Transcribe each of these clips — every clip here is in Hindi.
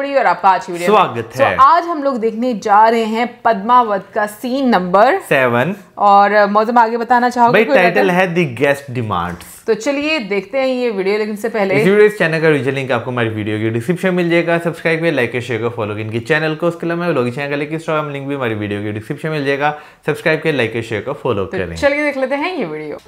बड़ी और आपका आज वीडियो। स्वागत So, है। आज हम लोग देखने जा रहे हैं पद्मावत का सीन नंबर सेवन और मौसम आगे बताना चाहोगे टाइटल है द गेस्ट डिमांड्स तो चलिए देखते हैं ये वीडियो लेकिन इससे पहले इस वीडियो इस चैनल का रीजन लिंक आपको हमारी वीडियो की डिस्क्रिप्शन मिल जाएगा। सब्सक्राइब करिए लाइक शेयर को फॉलो इनकी चैनल को। उसके अलावा लोग चैनल का लिंक इंस्टाग्राम लिंक भी हमारी वीडियो की डिस्क्रिप्शन मिल जाएगा। सब्सक्राइब करिए लाइक शेयर को फॉलो करें। चलिए देख लेते हैं ये वीडियो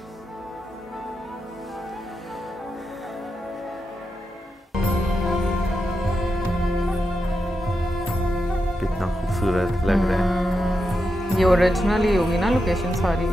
कितना खूबसूरत लग रहा है। ये ओरिजिनल ही होगी ना लोकेशन सारी।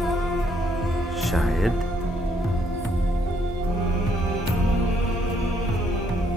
शायद।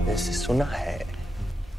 जैसे सुना है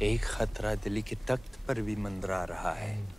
एक खतरा दिल्ली के तख्त पर भी मंडरा रहा है।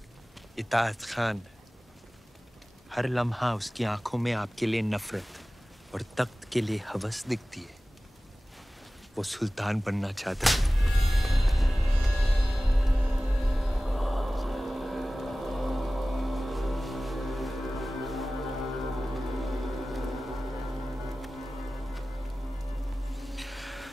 इताअत खान हर लम्हा उसकी आँखों में आपके लिए नफरत और तख्त के लिए हवस दिखती है। वो सुल्तान बनना चाहता है।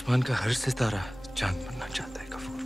आसमान का हर सितारा चाँद बनना चाहता है कफूर।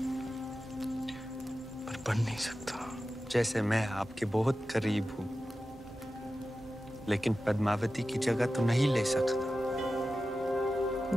पर बन नहीं सकता। जैसे मैं आपके बहुत करीब हूँ लेकिन पद्मावती की जगह तो नहीं ले सकता।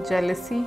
जेलसी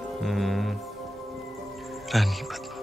रानी पद्मावती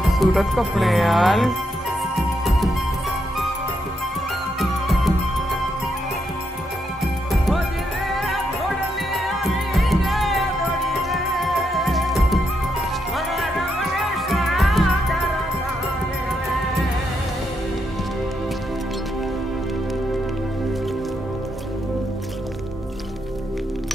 खूबसूरत कपड़े यार।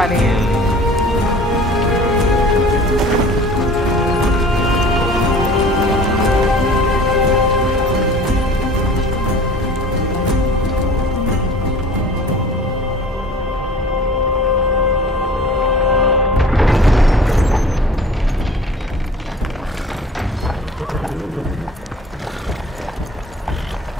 audience.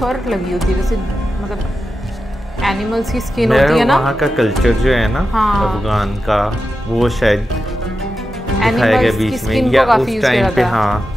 फर लगी होती है जैसे मतलब एनिमल्स की स्किन होती है ना। वहाँ का कल्चर जो है ना हाँ। अफगान का वो शायद दिखाया गया एनिमल्स की बीच में या उस टाइम पे हाँ।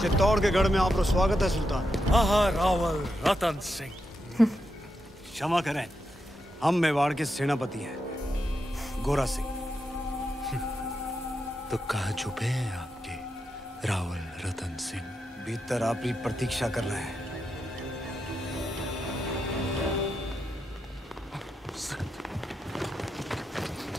चित्तौड़ के गढ़ में आपका स्वागत है सुल्तान। आहा रावल रतन सिंह। क्षमा करें हम मेवाड़ के सेनापति हैं। गोरा सिंह। तो कहा छुपे हैं आपके रावल रतन सिंह? भीतर आपकी प्रतीक्षा कर रहे हैं।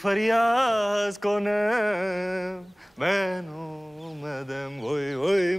फरियाज कोने मैनो मदम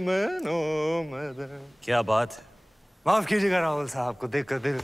मैनो मदम क्या बात है? माफ़ कीजिएगा राहुल साहब को देखकर दिल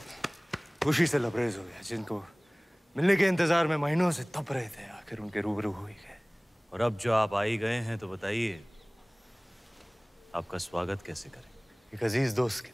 खुशी से लबरेज हो गया। जिनको मिलने के इंतज़ार में महीनों से तप रहे थे आखिर उनके रूबरू हो ही गए। और अब जो आप आई गए हैं तो बताइए आपका स्वागत कैसे करें? एक अज़ीज़ दोस्त की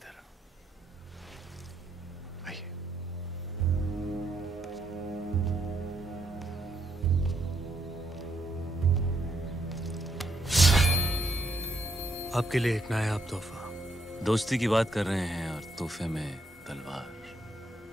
आपके लिए एक नायाब तोहफा। दोस्ती की बात कर रहे हैं और तोहफे में तलवार।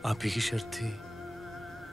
आप ही की शर्त थी।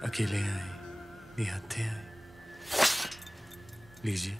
अकेले आए निहत्थे आए। लीजिए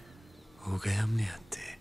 हो गए हम निहत्थे।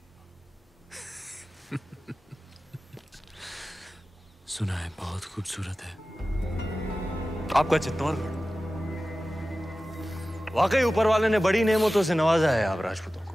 सुना है बहुत खूबसूरत है। आपका चित्तौड़गढ़ वाकई ऊपर वाले ने बड़ी नेमतों से नवाजा है आप राजपूतों।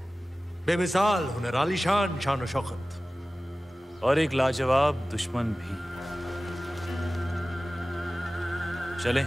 बेमिसाल हुनर आलीशान शान शौकत। और एक लाजवाब दुश्मन भी। चलें।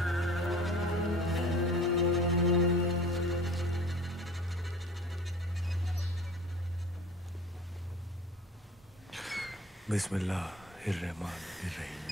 बिस्मिल्लाहिर्रहमानिर्रहीम।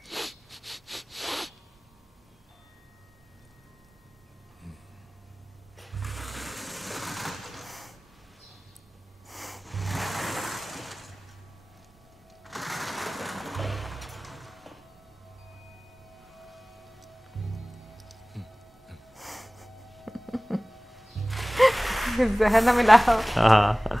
जहर ना मिला हाँ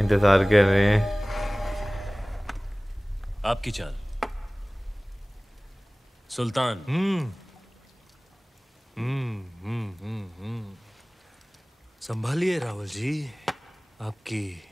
इंतज़ार कर रहे हैं। आपकी चाल। सुल्तान। संभालिए राहुल जी आपकी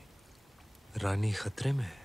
रानी खतरे में है।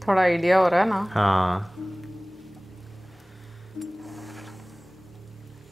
थोड़ा आइडिया हो रहा है ना? हाँ।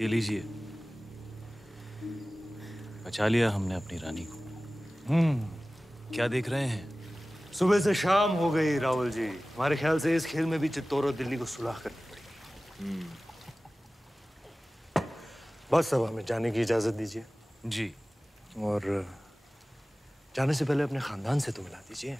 ये लीजिए। बचा लिया हमने अपनी रानी को। हम्म। क्या देख रहे हैं? सुबह से शाम हो गई राहुल जी। हमारे ख्याल से इस खेल में भी चित्तौर और दिल्ली को सुलह करनी पड़ेगी बस अब हमें जाने की इजाज़त दीजिए। जी। और जाने से पहले अपने खानदान से तो मिला दीजिए।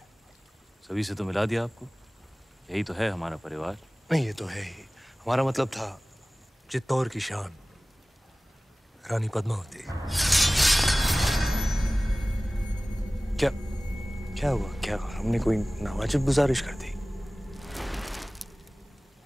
सभी से तो मिला दिया आपको। यही तो है हमारा परिवार। नहीं ये तो है ही। हमारा मतलब था चित्तौर की शान रानी पद्मावती। क्या क्या हुआ? क्या हमने कोई नावाजिब गुजारिश कर दी?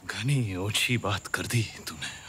घनी ओछी बात कर दी तूने।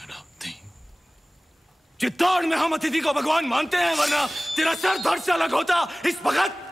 चित्तौड़ में हम अतिथि को भगवान मानते हैं, वरना तेरा सर धड़ से अलग होता। इस भगत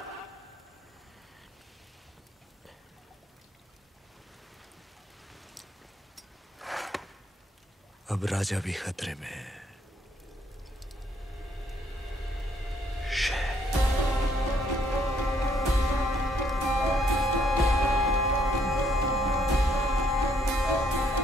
अब राजा भी खतरे में है।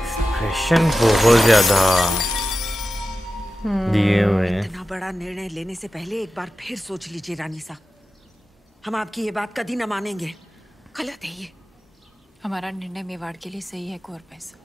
एक्सप्रेशन बहुत ज़्यादा। दिए हुए इतना बड़ा निर्णय लेने से पहले एक बार फिर सोच लीजिए रानी साहब। हम आपकी ये बात कभी ना मानेंगे। गलत है ये। हमारा निर्णय मेवाड़ के लिए सही है कौर पैसा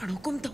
पर हुक्म तो।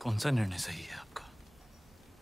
कौन सा निर्णय सही है आपका?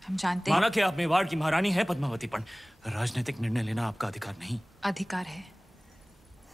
हम जानते हैं। माना कि आप मेवाड़ की महारानी है पद्मावती पण राजनीतिक निर्णय लेना आपका अधिकार नहीं। अधिकार है।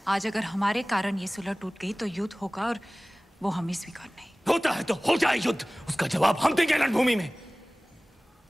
आज अगर हमारे कारण ये सुलह टूट गई तो युद्ध होगा और वो हमें स्वीकार नहीं। होता है तो हो जाए युद्ध। उसका जवाब हम देंगे रणभूमि में।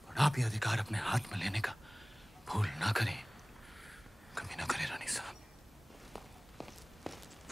और आप ये अधिकार अपने हाथ में लेने का भूल ना करें। कभी ना करें रानी साहब।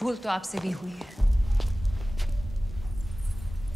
भूल तो आपसे भी हुई है।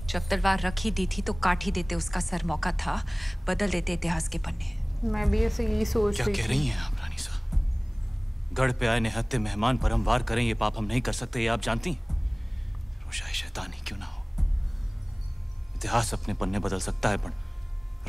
जब तलवार रखी दी थी तो काट ही देते उसका सर मौका था बदल देते इतिहास के पन्ने। मैं भी ऐसे यही सोच क्या रही कह रही हैं आप? गढ़ पे आए निहत्ते मेहमान पर हम वार करें, ये पाप हम नहीं कर सकते, ये आप जानती रोशाई शैतानी, क्यों ना हो? इतिहास अपने पन्ने बदल सकता है, पर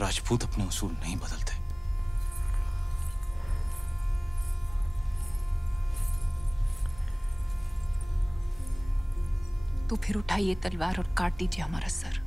राजपूत अपने उसूल नहीं बदलते। तो फिर उठाइए तलवार और काट दीजिए हमारा सर।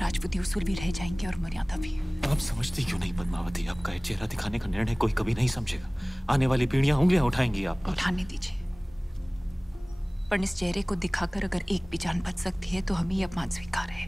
राजपूती उसूल भी रह जाएँगे और मर्यादा भी। आप समझती क्यों नहीं पद्मावती? आपका चेहरा दिखाने का निर्णय कोई कभी नहीं समझेगा। आने वाली पीढ़ियाँ उंगलियाँ उठाएँगी आप उठाने दीजिए। पर इस चेहरे को दिखाकर अगर एक भी जान बच सकती है तो हमें ये अपमान स्वीकार है।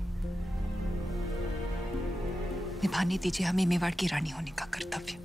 निभाने दीजिए हमें मेवाड़ की रानी होने का कर्तव्य।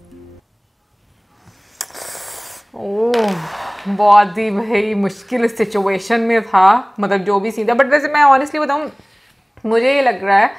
ओह बहुत ही भाई मुश्किल सिचुएशन में था मतलब जो भी सीन था। बट वैसे मैं ऑनेस्टली बताऊँ मुझे ये लग रहा है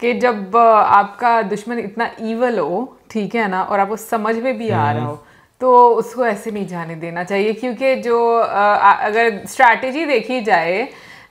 कि जब आपका दुश्मन इतना ईवल हो ठीक है ना और आपको समझ में भी आ रहा हो तो उसको ऐसे नहीं जाने देना चाहिए क्योंकि जो आ- अगर स्ट्रैटेजी देखी जाए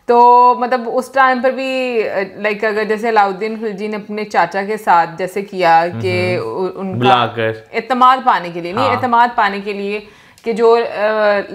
तो मतलब उस टाइम पर भी लाइक अगर जैसे अलाउद्दीन खिलजी ने अपने चाचा के साथ जैसे किया कि उनका बुलाकर। इतमाद पाने के लिए हाँ। नहीं। इतमाद पाने के लिए कि जो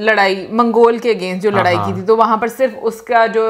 लड़ाई मंगोल के अगेंस्ट जो हाँ, लड़ाई हाँ। की थी तो वहाँ पर सिर्फ़ उसका जो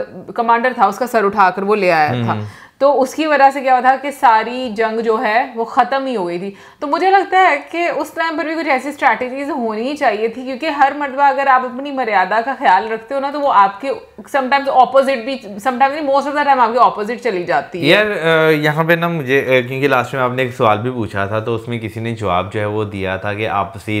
कमांडर था उसका सर उठाकर वो ले आया हम्म, था तो उसकी वजह से क्या हुआ था कि सारी जंग जो है वो ख़त्म ही हो गई थी। तो मुझे लगता है कि उस टाइम पर भी कुछ ऐसी स्ट्रैटेजीज होनी ही चाहिए थी क्योंकि हर मरतबा अगर आप अपनी मर्यादा का ख्याल रखते हो ना तो वो आपके समटाइम्स ऑपोजिट भी समटाइम्स नहीं मोस्ट ऑफ़ द टाइम आपके ऑपोजिट चली जाती है। यार यहाँ पे ना मुझे क्योंकि लास्ट में आपने एक सवाल भी पूछा था तो उसमें किसी ने जवाब जो है वो दिया था कि आपसी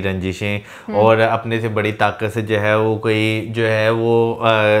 रंजिशें और अपने से बड़ी ताकत से जो है वो कोई जो है वो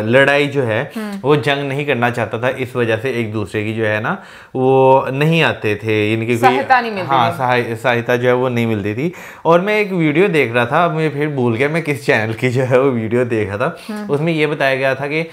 लड़ाई जो है वो जंग नहीं करना चाहता था इस वजह से एक दूसरे की जो है ना वो नहीं आते थे इनकी कोई सहायता नहीं मिलती हाँ सहायता जो है वो नहीं मिलती थी। और मैं एक वीडियो देख रहा था मैं फिर भूल गया मैं किस चैनल की जो है वो वीडियो देख रहा था। उसमें ये बताया गया था कि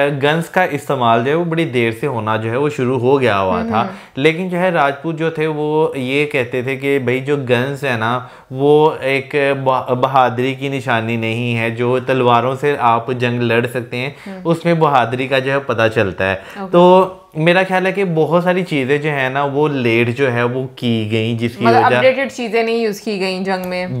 गन्स का इस्तेमाल जो है वो बड़ी देर से होना जो है वो शुरू हो गया हुआ था। लेकिन जो है राजपूत जो थे वो ये कहते थे कि भाई जो गन्स है ना वो एक बहा- बहादुरी की निशानी नहीं है। जो तलवारों से आप जंग लड़ सकते हैं उसमें बहादुरी का जो है पता चलता है। तो मेरा ख्याल है कि बहुत सारी चीज़ें जो है ना वो लेट जो है वो की गई जिसकी मतलब वजह अपडेटेड चीज़ें नहीं यूज़ की गई जंग में।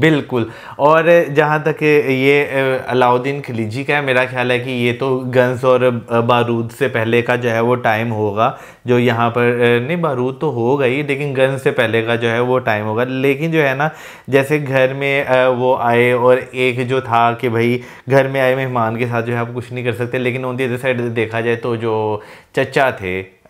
बिल्कुल। और जहाँ तक ये अलाउद्दीन खिलजी का है मेरा ख्याल है कि ये तो गन्स और बारूद से पहले का जो है वो टाइम होगा। जो यहाँ पर नहीं बारूद तो होगा ही लेकिन गन से पहले का जो है वो टाइम होगा। लेकिन जो है ना जैसे घर में वो आए और एक जो था कि भाई घर में आए मेहमान के साथ जो है आप कुछ नहीं कर सकते लेकिन ऑन दी साइड देखा जाए तो जो चचा थे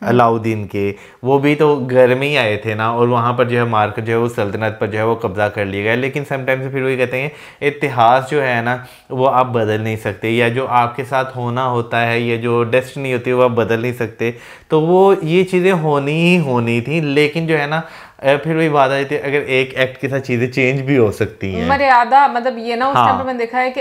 अलाउद्दीन के। वो भी तो घर में ही आए थे ना, और वहाँ पर जो है मार्क जो है वो सल्तनत पर जो है वो कब्जा कर लिया गया। लेकिन समटाइम्स फिर वही कहते हैं, इतिहास जो है ना, वो आप बदल नहीं सकते, या जो आपके साथ होना होता है, या जो डेस्टनी होती है, वो आप बदल नहीं सकते। तो वो ये चीज़ें होनी ही होनी थी, लेकिन जो है ना फिर वही बात आ जाती है अगर एक एक्ट के साथ चीज़ें चेंज भी हो सकती हैं मर्यादा मतलब ये ना उस हाँ। टाइम पर मैंने देखा है कि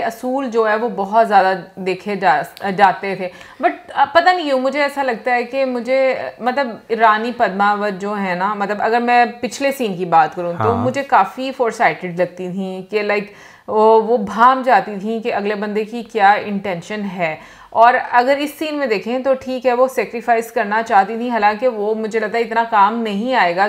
असूल जो है वो बहुत ज़्यादा देखे जा जाते थे बट पता नहीं क्यों मुझे ऐसा लगता है कि मुझे मतलब रानी पद्मावत जो है ना मतलब अगर मैं पिछले सीन की बात करूँ हाँ। तो हाँ। मुझे काफ़ी फोरसाइटेड लगती थी कि लाइक वो भाम जाती थी कि अगले बंदे की क्या इंटेंशन है और अगर इस सीन में देखें तो ठीक है वो सेक्रीफाइस करना चाहती थी हालाँकि वो मुझे लगता है इतना काम नहीं आएगा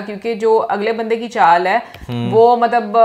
क्योंकि जो अगले बंदे की चाल है वो मतलब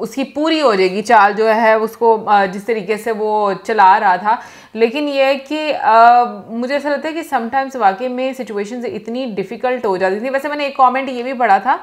उसकी पूरी हो जाएगी चाल जो है उसको जिस तरीके से वो चला रहा था। लेकिन ये है कि अ, मुझे ऐसा लगता है कि समटाइम्स वाकई में सिचुएशन इतनी डिफ़िकल्ट हो जाती थी। वैसे मैंने एक कमेंट ये भी पढ़ा था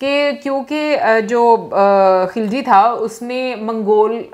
कि क्योंकि जो खिलजी था उसने मंगोल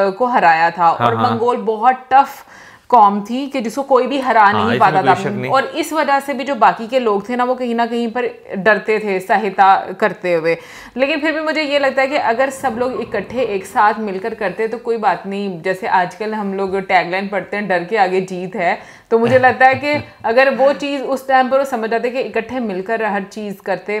को हराया था और हाँ। मंगोल बहुत टफ कॉम थी कि जिसको कोई भी हरा हाँ, नहीं पाता था। नहीं। और इस वजह से भी जो बाकी के लोग थे ना वो कहीं ना कहीं पर डरते थे सहायता करते हुए। लेकिन फिर भी मुझे ये लगता है कि अगर सब लोग इकट्ठे एक साथ मिलकर करते तो कोई बात नहीं। जैसे आजकल हम लोग टैगलाइन पढ़ते हैं डर के आगे जीत है। तो मुझे लगता है कि अगर वो चीज़ उस टाइम पर वो समझ जाते कि इकट्ठे मिलकर हर चीज़ करते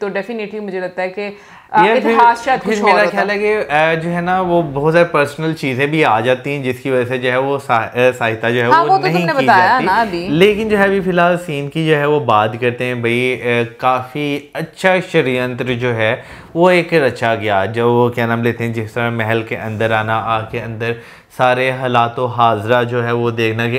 तो डेफिनेटली मुझे लगता है कि इतिहास शायद फिर कुछ मेरा ख्याल है कि जो है ना वो बहुत सारी पर्सनल चीज़ें भी आ जाती हैं जिसकी वजह से जो है वो सहायता जो है हाँ, वो, वो तो नहीं की जाती। लेकिन जो है अभी फ़िलहाल सीन की जो है वो बात करते हैं भाई काफ़ी अच्छा षडयंत्र जो है वो एक रचा गया जो वो क्या नाम लेते हैं जिस तरह महल के अंदर आना आके अंदर सारे हालात हाजरा जो है वो देखना कि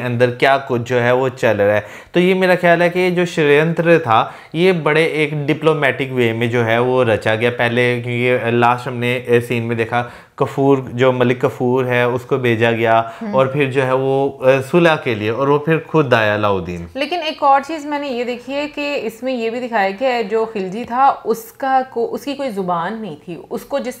अंदर क्या कुछ जो है वो चल रहा है। तो ये मेरा ख्याल है कि ये जो षडयंत्र था ये बड़े एक डिप्लोमेटिक वे में जो है वो रचा गया। पहले क्योंकि लास्ट हमने सीन में देखा कफूर जो मलिक कफूर है उसको भेजा गया और फिर जो है वो सुलह के लिए और वो फिर खुद आया अलाउद्दीन लेकिन एक और चीज़ मैंने ये देखी है कि इसमें ये भी दिखाया कि जो खिलजी था उसका को उसकी कोई ज़ुबान नहीं थी। उसको जिस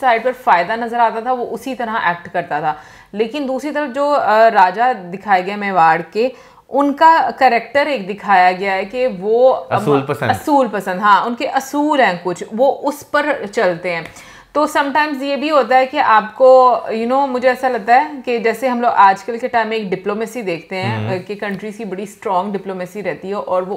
साइड पर फ़ायदा नज़र आता था वो उसी तरह एक्ट करता था। लेकिन दूसरी तरफ़ जो राजा दिखाए गए मेवाड़ के उनका करेक्टर एक दिखाया गया है कि वो असूल पसंद। असूल पसंद हाँ उनके असूल हैं कुछ वो उस पर चलते हैं। तो समटाइम्स ये भी होता है कि आपको यू you नो know, मुझे ऐसा लगता है कि जैसे हम लोग आजकल के टाइम में एक डिप्लोमेसी देखते हैं कि कंट्रीज़ की बड़ी स्ट्रॉन्ग डिप्लोमेसी रहती है और वो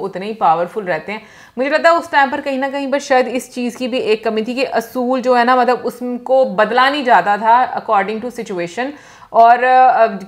उतने ही पावरफुल रहते हैं। मुझे लगता है उस टाइम पर कहीं ना कहीं पर शायद इस चीज़ की भी एक कमी थी कि असूल जो है ना मतलब उसको बदला नहीं जाता था अकॉर्डिंग टू सिचुएशन और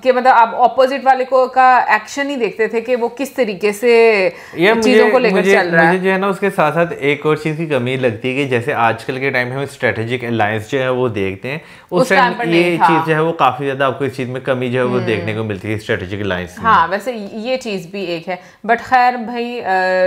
कि मतलब आप ऑपोजिट वाले को का एक्शन ही देखते थे कि वो किस तरीके से चीज़ों को लेकर चल रहा मुझे है जो है ना उसके साथ साथ एक और चीज़ की कमी लगती है कि जैसे आजकल के टाइम में हम स्ट्रेटेजिक अलायंस जो है वो देखते हैं उस उस टाइम ये चीज़ जो है वो काफ़ी ज़्यादा आपको इस चीज़ में कमी जो है वो देखने को मिलती है स्ट्रेटेजिक अलायंस हाँ वैसे ये चीज़ भी एक है। बट खैर भाई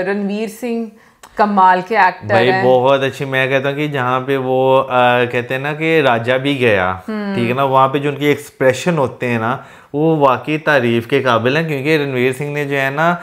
रणवीर सिंह कमाल के एक्टर भाई हैं बहुत अच्छी मैं कहता हूँ कि जहाँ पे वो आ, कहते हैं ना कि राजा भी गया हम्म। ठीक है ना वहाँ पे जो उनके एक्सप्रेशन होते हैं ना वो वाकई तारीफ़ के काबिल हैं क्योंकि रणवीर सिंह ने जो है ना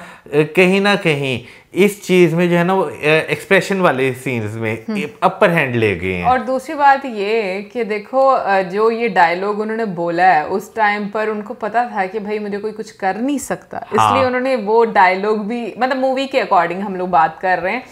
कहीं ना कहीं इस चीज़ में जो है ना वो एक्सप्रेशन वाले सीन्स में अपर हैंड ले गए हैं हम्म। और दूसरी बात ये कि देखो जो ये डायलॉग उन्होंने बोला है उस टाइम पर उनको पता था कि भाई मुझे कोई कुछ कर नहीं सकता हाँ। इसलिए उन्होंने वो डायलॉग भी मतलब मूवी के अकॉर्डिंग हम लोग बात कर रहे हैं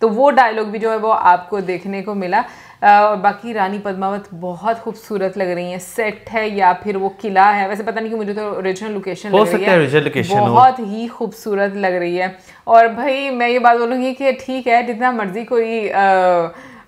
तो वो डायलॉग भी जो है वो आपको देखने को मिला और बाकी रानी पद्मावत बहुत खूबसूरत लग रही है। सेट है या फिर वो किला है? वैसे पता नहीं कि मुझे तो ओरिजिनल लोकेशन हो लग रही सकता है। हो। बहुत ही खूबसूरत लग रही है। और भाई मैं ये बात बोलूँगी कि ठीक है जितना मर्ज़ी कोई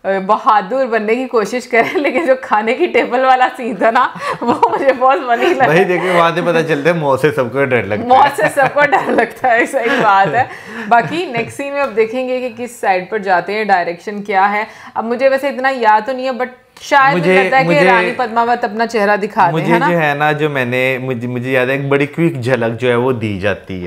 बहादुर बनने की कोशिश करें लेकिन जो खाने की टेबल वाला सीन था ना वो मुझे बहुत मनी लगा। भाई देखिए वहाँ से पता चलता है मौत से सबको डर लगता है। मौत से सबको डर लगता है सही बात है। बाकी नेक्स्ट सीन में अब देखेंगे कि किस साइड पर जाते हैं डायरेक्शन क्या है। अब मुझे वैसे इतना याद तो नहीं है बट शायद मुझे मुझे- लगता है कि मुझे- रानी पद्मावत अपना चेहरा दिखाते हैं मुझे है ना? जो है ना जो मैंने मुझे मुझे याद है एक बड़ी क्विक झलक जो है वो दी जाती है।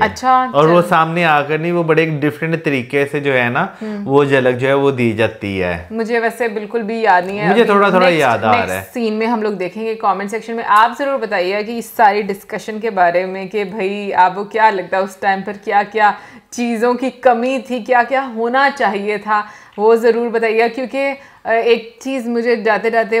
अच्छा, और वो सामने आकर नहीं वो बड़े एक डिफरेंट तरीके से जो है ना हम्म। वो झलक जो है वो दी जाती है। मुझे वैसे बिल्कुल भी याद नहीं है मुझे थोड़ा-थोड़ा याद आ रहा है। सीन में हम लोग देखेंगे कॉमेंट सेक्शन में। आप ज़रूर बताइए कि इस सारी डिस्कशन के बारे में कि भाई आपको क्या लगता है उस टाइम पर क्या क्या चीज़ों की कमी थी क्या क्या होना चाहिए था वो ज़रूर बताइए क्योंकि एक चीज़ मुझे जाते जाते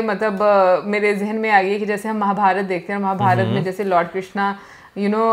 मतलब मेरे जहन में आ गई कि जैसे हम महाभारत देखते हैं महाभारत में जैसे लॉर्ड कृष्णा यू नो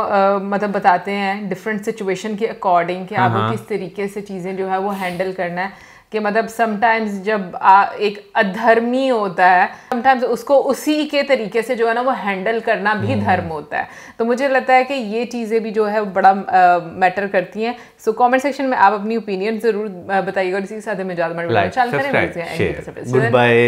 मतलब बताते हैं डिफरेंट सिचुएशन के अकॉर्डिंग कि आपको किस तरीके से चीज़ें जो है वो हैंडल करना है। कि मतलब समटाइम्स जब आ, एक अधर्मी होता है समटाइम्स उसको उसी के तरीके से जो है ना वो हैंडल करना भी धर्म होता है। तो मुझे लगता है कि ये चीज़ें भी जो है बड़ा मैटर करती हैं। सो कमेंट सेक्शन में आप अपनी ओपिनियन ज़रूर बताइएगा और इसी के साथ हमें ज़्यादा गुड बाय